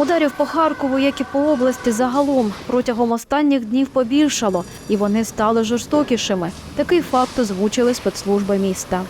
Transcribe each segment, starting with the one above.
Ударів по Харкову, як і по області загалом, протягом останніх днів побільшало, і вони стали жорстокішими. Такий факт озвучили спецслужби міста.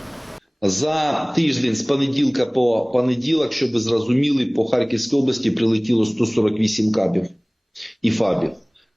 За тиждень з понеділка по понеділок, щоб ви зрозуміли, по Харківській області прилетіло 148 кабів і фабів.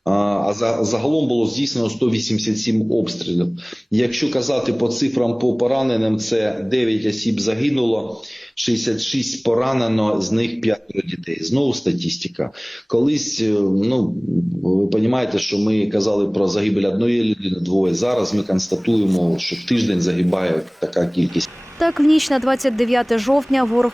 А за, загалом було здійснено 187 обстрілів. Якщо казати по цифрам по пораненим, це 9 осіб загинуло, 66 поранено, з них 5 дітей. Знову статистика. Колись, е, ну ви розумієте, що ми казали про загибель одної людини, двоє. Зараз ми констатуємо, що в тиждень загибає така кількість. Так, в ніч на 29 жовтня ворог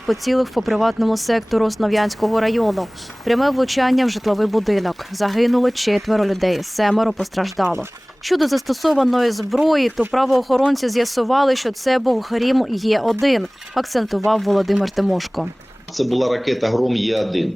поцілив по приватному сектору Основ'янського району. Пряме влучання в житловий будинок. Загинуло четверо людей, семеро постраждало. Щодо застосованої зброї, то правоохоронці з'ясували, що це був Грім Є1, акцентував Володимир Тимошко. Це була ракета Гром Є1.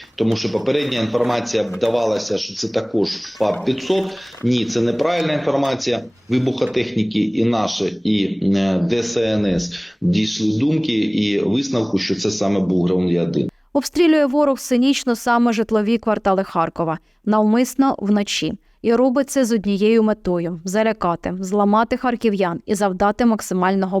Тому що попередня інформація давалася, що це також ФАБ 500. Ні, це неправильна інформація. Вибухотехніки і наші, і е, ДСНС дійшли думки і висновку, що це саме був Гром Є1. Обстрілює ворог синічно саме житлові квартали Харкова, навмисно вночі. І робить це з однією метою залякати, зламати харків'ян і завдати максимального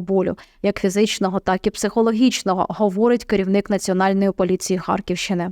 болю, як фізичного, так і психологічного, говорить керівник Національної поліції Харківщини.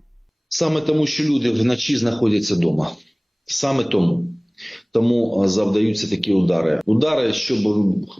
Саме тому, що люди вночі знаходяться вдома. Саме тому. Тому завдаються такі удари. Удари, щоб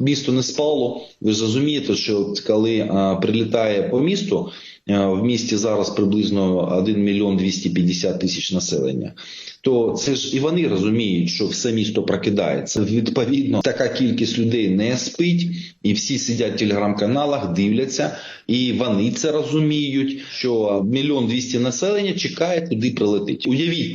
місто не спало. Ви ж розумієте, що коли прилітає по місту, в місті зараз приблизно 1 мільйон 250 тисяч населення. То це ж і вони розуміють, що все місто прокидається. Відповідно, така кількість людей не спить, і всі сидять в телеграм-каналах, дивляться, і вони це розуміють, що мільйон двісті населення чекає, куди прилетить. Уявіть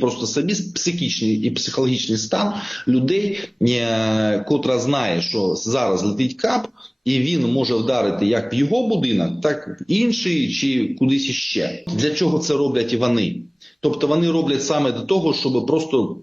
просто собі психічний і психологічний стан людей, е, котра знає, що зараз летить кап, і він може вдарити як в його будинок, так в інший чи кудись іще. Для чого це роблять і вони? Тобто вони роблять саме до того, щоб просто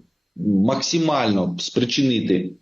максимально спричинити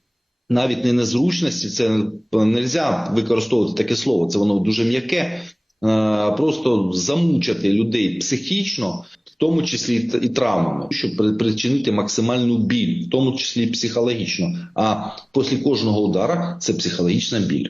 навіть не незручності, це не можна використовувати таке слово, це воно дуже м'яке. е, Просто замучити людей психічно, в тому числі і травмами, щоб при- причинити максимальну біль, в тому числі і психологічно. А після кожного удара це психологічна біль.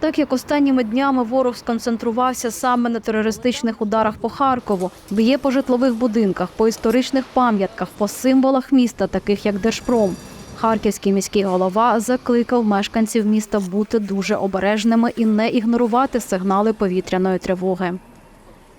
Так як останніми днями ворог сконцентрувався саме на терористичних ударах по Харкову, б'є по житлових будинках, по історичних пам'ятках, по символах міста, таких як Держпром. Харківський міський голова закликав мешканців міста бути дуже обережними і не ігнорувати сигнали повітряної тривоги.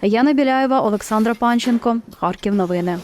Яна Біляєва, Олександра Панченко, Харків. Новини.